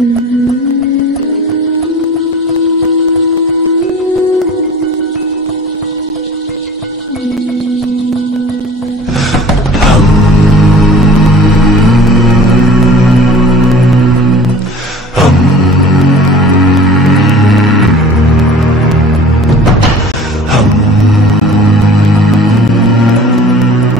Mm-hmm.